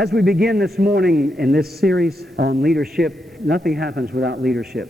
As we begin this morning in this series on leadership, nothing happens without leadership.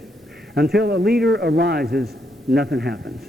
Until a leader arises, nothing happens.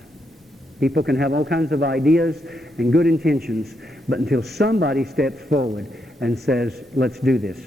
People can have all kinds of ideas and good intentions, but until somebody steps forward and says, let's do this,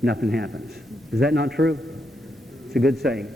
nothing happens. Is that not true? It's a good saying.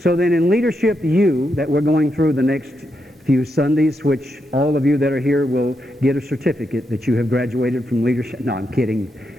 So then in Leadership U, that we're going through the next few Sundays, which all of you that are here will get a certificate that you have graduated from leadership. No, I'm kidding.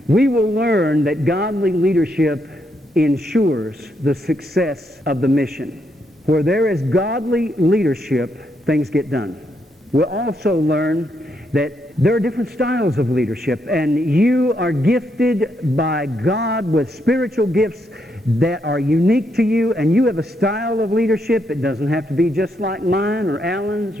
We will learn that godly leadership ensures the success of the mission. Where there is godly leadership, things get done. We'll also learn that there are different styles of leadership, and you are gifted by God with spiritual gifts that are unique to you, and you have a style of leadership. It doesn't have to be just like mine or Alan's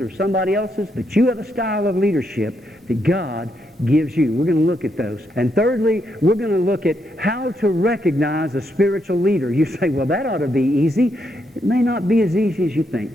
or somebody else's, but you have a style of leadership that God gives you. We're going to look at those. And thirdly, we're going to look at how to recognize a spiritual leader. You say, well, that ought to be easy. It may not be as easy as you think.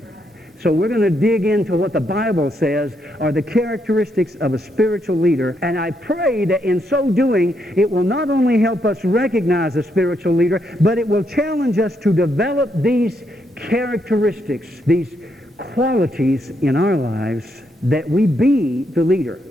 So we're going to dig into what the Bible says are the characteristics of a spiritual leader. And I pray that in so doing, it will not only help us recognize a spiritual leader, but it will challenge us to develop these characteristics, these qualities in our lives that we be the leader.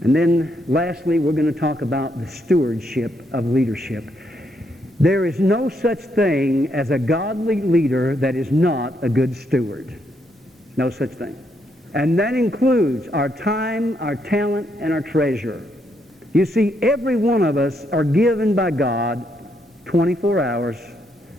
And then lastly, we're going to talk about the stewardship of leadership. There is no such thing as a godly leader that is not a good steward. No such thing. And that includes our time, our talent, and our treasure. You see, every one of us are given by God 24 hours,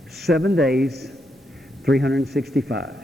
7 days, 365.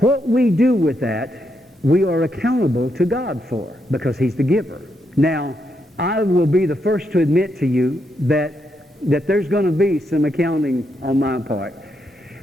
What we do with that, we are accountable to God for because He's the giver. Now, I will be the first to admit to you that, that there's going to be some accounting on my part.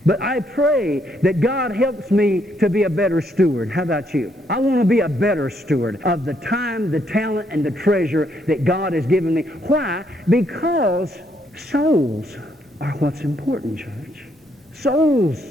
But I pray that God helps me to be a better steward. How about you? I want to be a better steward of the time, the talent, and the treasure that God has given me. Why? Because souls are what's important, church. Souls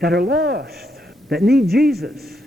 that are lost, that need Jesus.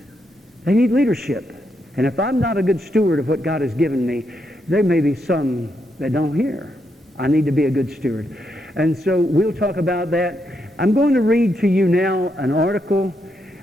They need leadership. And if I'm not a good steward of what God has given me, there may be some that don't hear. I need to be a good steward. And so we'll talk about that I'm going to read to you now an article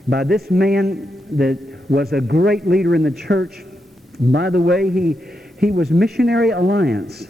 by this man that was a great leader in the church. By the way, he, he was Missionary Alliance.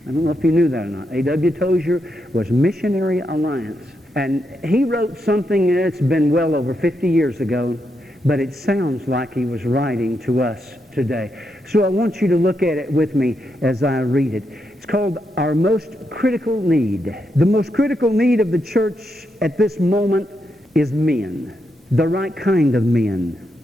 I don't know if you knew that or not. A.W. Tozer was Missionary Alliance. And he wrote something that's been well over 50 years ago, but it sounds like he was writing to us today. So I want you to look at it with me as I read it. It's called Our Most Critical Need. The most critical need of the church at this moment is men. The right kind of men.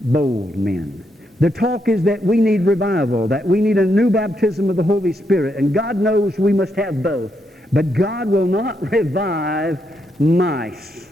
Bold men. The talk is that we need revival, that we need a new baptism of the Holy Spirit, and God knows we must have both. But God will not revive mice.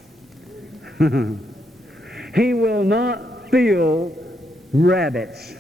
he will not fill rabbits.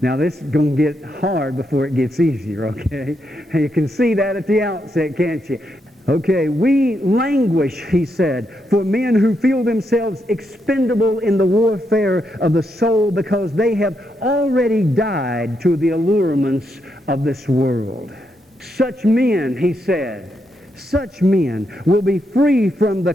Now this is going to get hard before it gets easier, okay? You can see that at the outset, can't you? Okay, we languish, he said, for men who feel themselves expendable in the warfare of the soul because they have already died to the allurements of this world. Such men, he said, such men will be free from the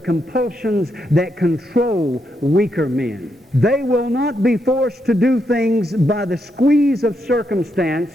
compulsions that control weaker men. They will not be forced to do things by the squeeze of circumstance.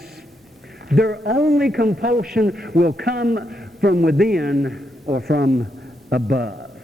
Their only compulsion will come from within or from above.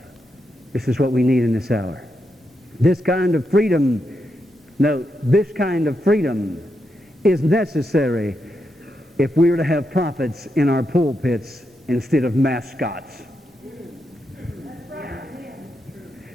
This is what we need in this hour. This kind of freedom, note, this kind of freedom is necessary if we are to have prophets in our pulpits instead of mascots.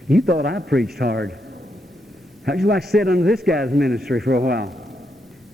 You thought I preached hard. How'd you like to sit under this guy's ministry for a while?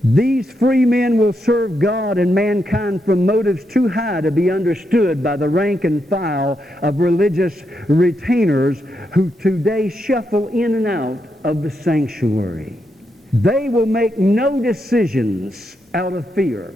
These free men will serve God and mankind from motives too high to be understood by the rank and file of religious retainers who today shuffle in and out of the sanctuary. They will make no decisions out of fear,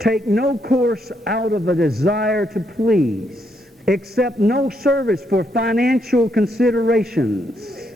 take no course out of a desire to please, accept no service for financial considerations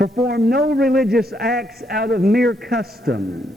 perform no religious acts out of mere custom,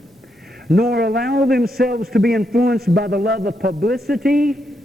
nor allow themselves to be influenced by the love of publicity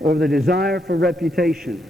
or the desire for reputation.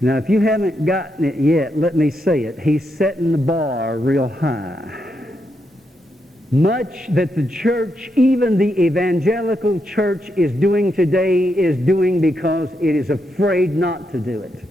Now, if you haven't gotten it yet, let me say it. He's setting the bar real high. Much that the church, even the evangelical church, is doing today is doing because it is afraid not to do it.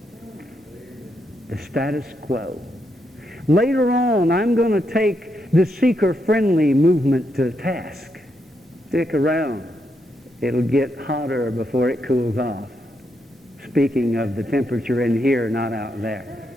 The status quo. Later on, I'm going to take the seeker-friendly movement to task. Stick around. It'll get hotter before it cools off. Speaking of the temperature in here, not out there.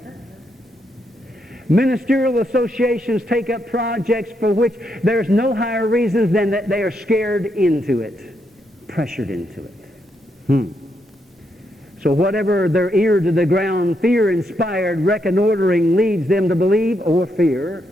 Ministerial associations take up projects for which there's no higher reasons than that they are scared into it, pressured into it. Hmm. So whatever their ear to the ground, fear-inspired reconnoitering leads them to believe or fear,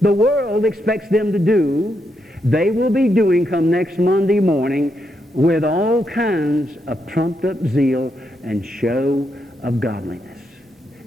the world expects them to do, they will be doing come next Monday morning with all kinds of trumped-up zeal and show of godliness.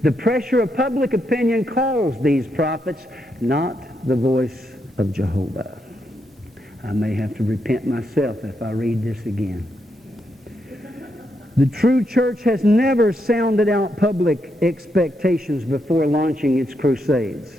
The pressure of public opinion calls these prophets, not the voice of Jehovah. I may have to repent myself if I read this again. The true church has never sounded out public expectations before launching its crusades.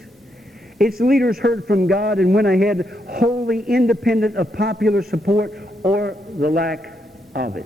Its leaders heard from God and went ahead wholly independent of popular support or the lack of it.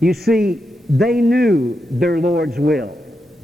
You see, they knew their Lord's will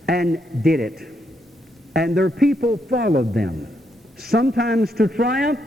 and did it. And their people followed them, sometimes to triumph,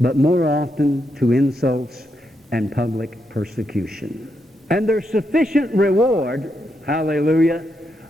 but more often to insults and public persecution. And their sufficient reward, hallelujah,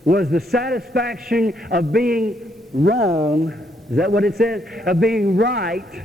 was the satisfaction of being wrong, is that what it says? Of being right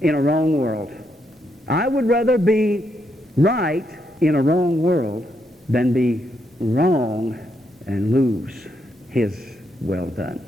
in a wrong world. I would rather be right in a wrong world than be wrong and lose his well done.